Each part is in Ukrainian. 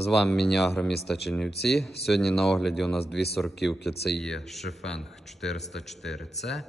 З вами Мініагро міста Чернівці. Сьогодні на огляді у нас дві сороківки. Це є Шифенг 404C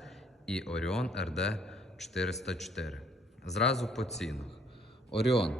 і Оріон RD 404. Зразу по цінах. Оріон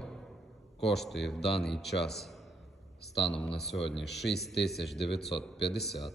коштує в даний час станом на сьогодні 6950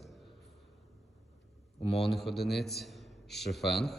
умовних одиниць. Шифенг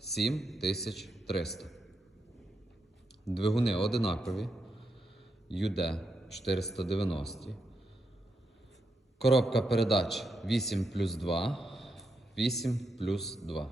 7300. Двигуни одинакові. UD 490. Коробка передач 8 плюс 2, 8 плюс 2.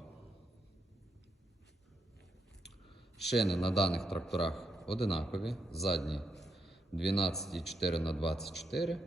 Шини на даних тракторах одинакові. Задні 12,4 на 24.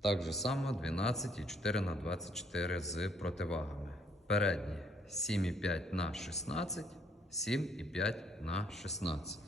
Так же само 12,4 на 24 з противагами. Передні 7,5 на 16, 7,5 на 16.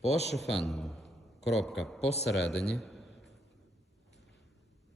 По шифенгу коробка посередині.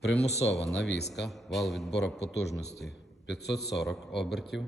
Примусова навіска, вал відбору потужності 540 обертів.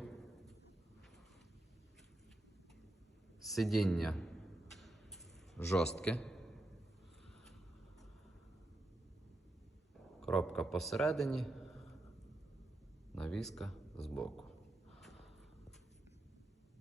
Сидіння жорстке. Коробка посередині. Навіска збоку.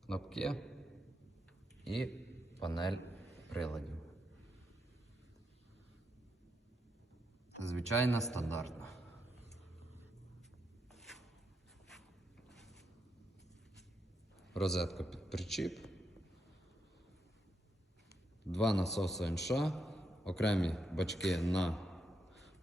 Кнопки і панель приладів. Звичайна стандартна. Розетка під причіп. Два насоси НШ, окремі бачки на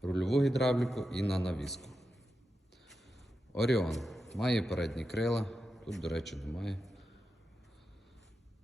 рульову гідравліку і на навіску. Оріон має передні крила. Тут, до речі, немає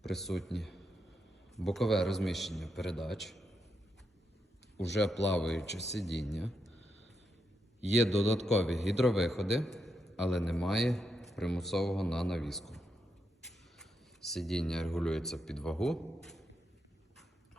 присутні. Бокове розміщення передач. Уже плаваюче сидіння. Є додаткові гідровиходи, але немає примусового на навіску. Сидіння регулюється під вагу.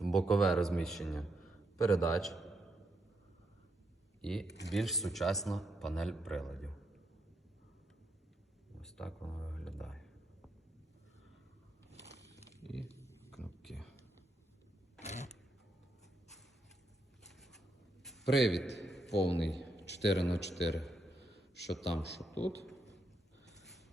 Бокове розміщення передач. І більш сучасна панель приладів. Ось так воно виглядає. І кнопки. Привід повний 4х4, що там, що тут.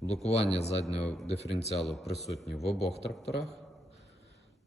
Блокування заднього диференціалу присутні в обох тракторах.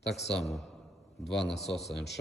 Так само два насоси НШ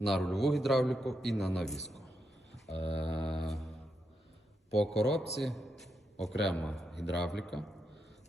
на рульову гідравліку і на навіску. Е, По коробці окрема гідравліка.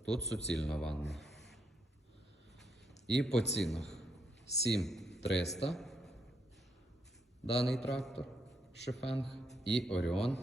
Тут суцільна ванна. І по цінах 7300 даний трактор Шифенг і Оріон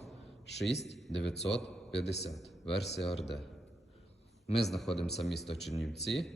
6950 версія РД. Ми знаходимося місто Чернівці,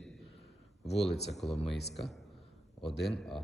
вулиця Коломийська, 1А.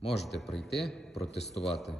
Можете прийти, протестувати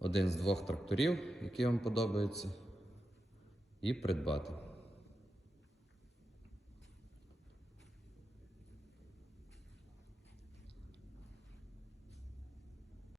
один з двох тракторів, які вам подобаються, і придбати.